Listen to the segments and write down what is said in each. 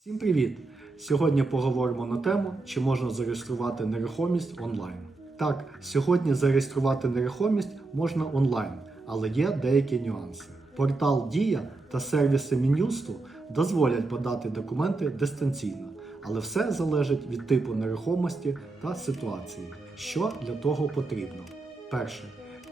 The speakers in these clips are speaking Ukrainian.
Всім привіт! Сьогодні поговоримо на тему, чи можна зареєструвати нерухомість онлайн. Так, сьогодні зареєструвати нерухомість можна онлайн, але є деякі нюанси. Портал Дія та сервіси Мін'юсту дозволять подати документи дистанційно, але все залежить від типу нерухомості та ситуації. Що для того потрібно? Перше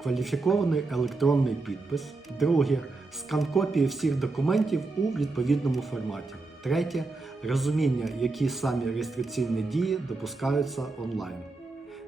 кваліфікований електронний підпис. Друге скан копії всіх документів у відповідному форматі. Третє розуміння, які самі реєстраційні дії допускаються онлайн.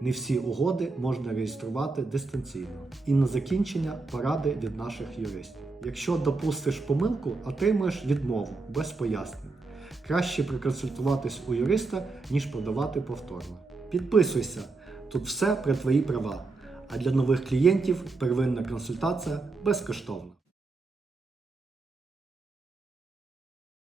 Не всі угоди можна реєструвати дистанційно. І на закінчення поради від наших юристів. Якщо допустиш помилку, отримуєш відмову без пояснень. Краще проконсультуватись у юриста, ніж подавати повторно. Підписуйся, тут все про твої права. А для нових клієнтів первинна консультація безкоштовна.